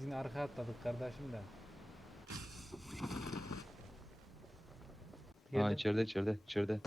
Biz yine arkaya atladık kardeşim de. Ha Geldim. içeride içeride içeride.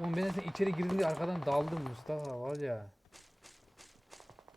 Oğlum ben de sen içeri girdin diye arkadan daldım Mustafa var ya.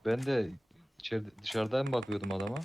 Ben de içeride dışarıdan bakıyordum adama.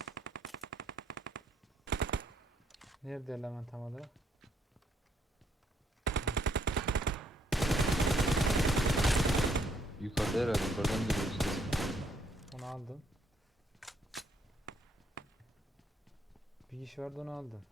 Nerede eleman tam olarak? Herhalde yukarıdan geliyoruz. Onu aldım. Bir iş vardı onu aldım.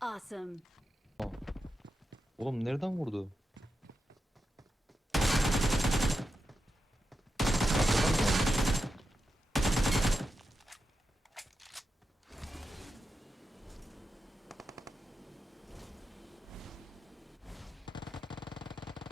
Awesome. Oğlum nereden vurdu?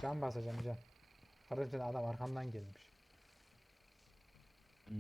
Can basacağım can. Kardeşim adam arkamdan gelmiş. Hmm.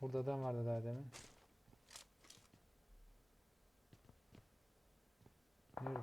Burada adam vardı daha demin. Nerede?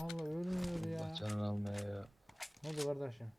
Allah ölmüyor ya. Allah canını almaya ya. Ne oldu kardeşim?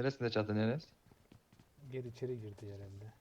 Neresinde çatı Enes? Geri içeri girdi herhalde.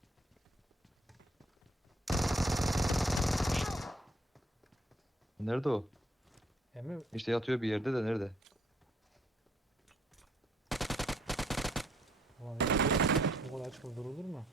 Nerede o? Emi İşte yatıyor bir yerde de nerede? Ulan bu kadar açık durulur mu?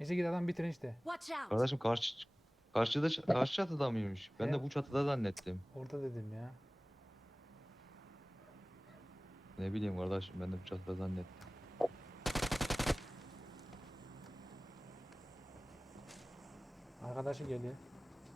Neyse git adam bitirin işte. Watch out. Kardeşim karşı karşıda karşı çatıda mıymış? Ben de bu çatıda zannettim. Orada dedim ya. Ne bileyim kardeşim ben de bu çatıda zannettim. Arkadaşı geliyor.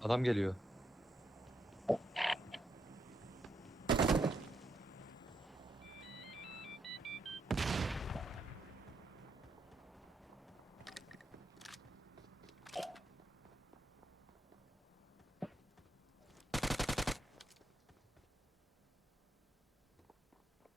Adam geliyor.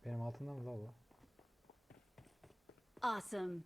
Benim altımda mı la bu? Awesome.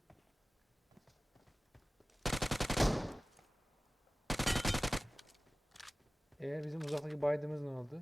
Eğer bizim uzaktaki baydığımız ne oldu?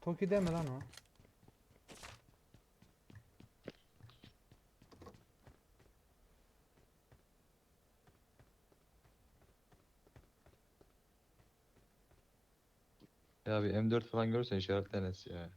Toki deme lan o. Ya bir M4 falan görürsen işaretle Enes ya.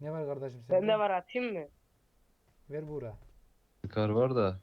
Ne var kardeşim sende? Bende var atayım mı? Ver Buğra. Sıkar var da.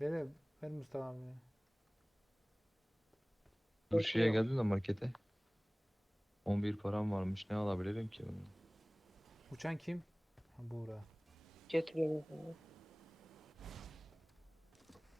Ver ver, ver Mustafa abi. Dur Yok, şeye yok. geldim de markete. 11 param varmış. Ne alabilirim ki bunu? Uçan kim? Ha, Buğra. Getiriyorum.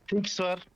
Fix var.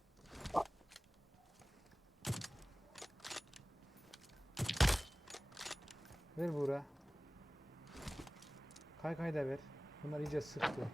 Ver Buğra. Kay kay da ver. Bunlar iyice sıktı.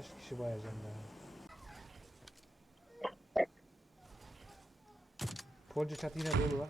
Kaç kişi bayacağım daha? Polcu çatı yine dolu var.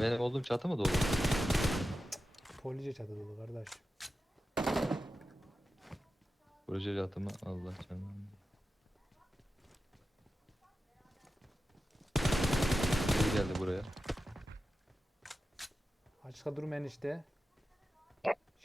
Benim olduğum çatı mı dolu? Police çatı dolu kardeş. Proje çatı mı? Allah canım. Geldi buraya. Açıkta durma enişte.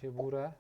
Şey Buğra.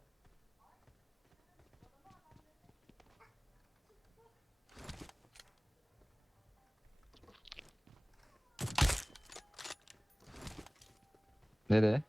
Nereye?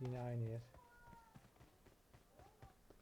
Yine aynı yer.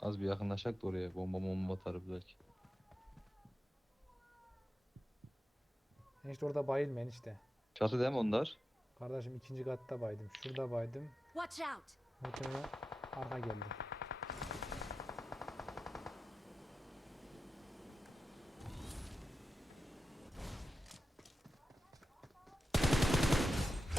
Az bir yakınlaşak da oraya. Bomba bomba atarız belki. Enişte orada bayılma enişte. Çatı değil mi onlar? Kardeşim ikinci katta baydım. Şurada baydım. Watch out. Muhtemelen arka geldi.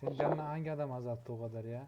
Senin canını hangi adam azalttı o kadar ya?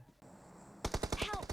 Help!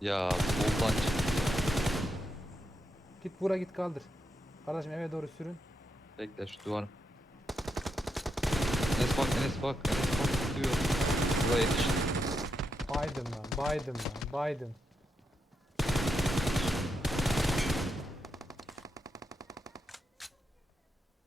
Ya soldan çıktı. Git bura git kaldır. Kardeşim eve doğru sürün. Bekle şu duvarı. Enes bak Enes bak. Enes bak diyor. Buraya yetişti. Baydım lan baydım lan baydım.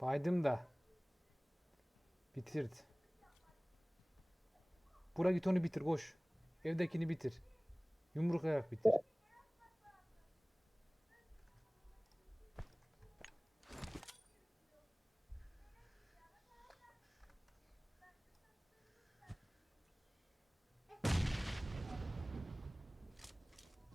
Baydım da. Bitirdi. Bura git onu bitir koş. Evdekini bitir. Yumruk ayak bitir.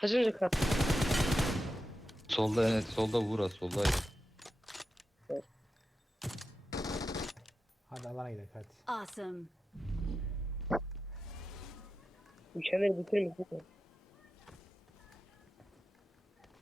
Kaçıncı kat? Solda Enes solda vur solda. Hadi alana gidelim hadi. Awesome. Mükemmel bitirmiş. değil mi?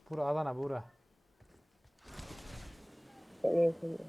Bura alana bura. Evet, evet.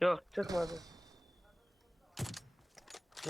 Yok çıkmadı.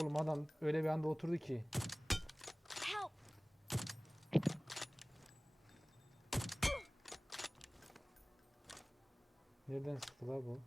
Oğlum adam öyle bir anda oturdu ki. Nereden sıktı la bu?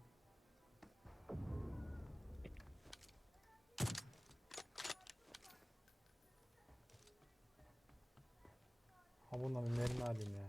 Ha bundan bir mermi alayım ya.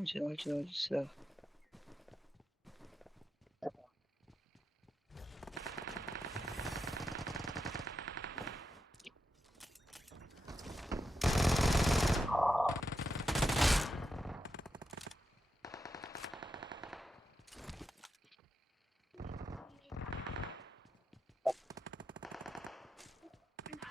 Acil acil acil silah.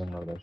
Aynen kardeş.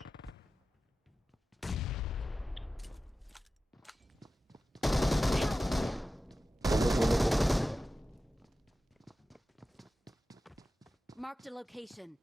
Marked a location.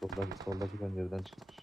Soldaki, soldaki pencereden çıkmış.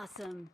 Awesome.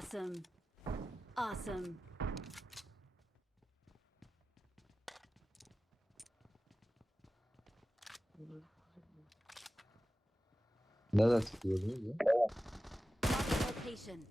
Awesome. Awesome. Nereden? Marked a location.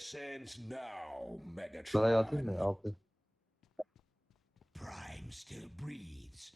This ends now, Megatron. Saraya atayım mı? Altı. Prime still breathes.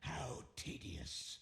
How tedious.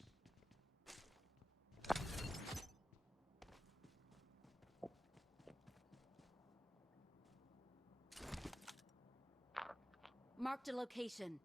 Marked a location.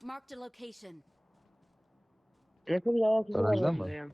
Marked a location. Ne kadar ayak izi var Garajdan bende mı?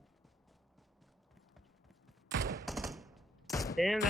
Benim de.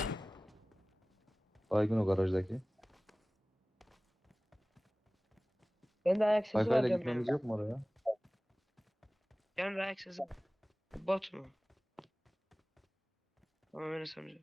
Baygın o garajdaki. Ben de ayak sesi var Kaykayla diyorum gitmemiz benim. yok mu oraya? Ben de ayak sesi var. Bot mu? Tamam Enes amca.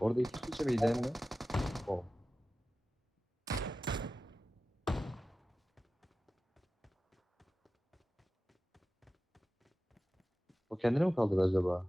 Orada iki kişi miydi emmi? O. O kendine mi kaldı acaba?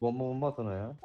Bomba bomba at ona ya.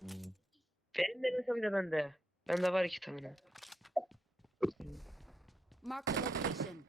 Hmm. Benim de mesela bir de bende. Bende var iki tane. Marked a location.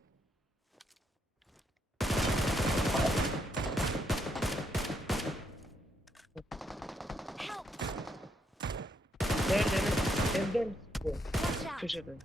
Help! Nerede? Evden. Out! Köşede.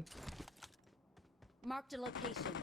Hele? Marked a location.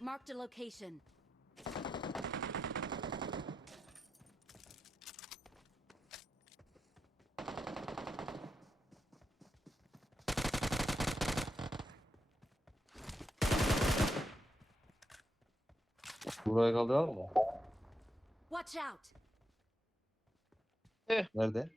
Marked a location. Buraya kaldıralım mı? Watch out! Nerede?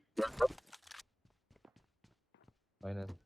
Aynen.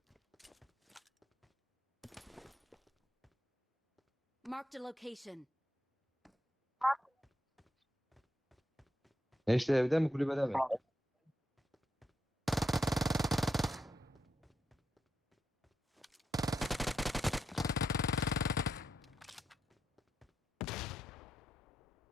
Marked a location. Ne işte evde mi kulübede mi?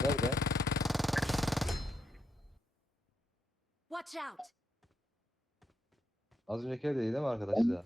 Nerede? Watch out! Az önceki evdeydi değil mi arkadaşı da?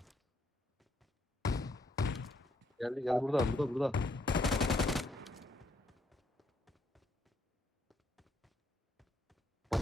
Geldi geldi burada burada burada.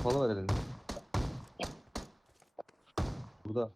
Kapalı ver elini. Burada.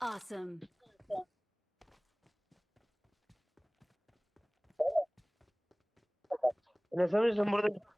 Awesome. Ne sanıyorsun burada?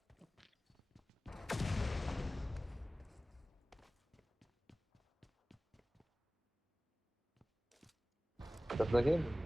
Çatıda gelin mi?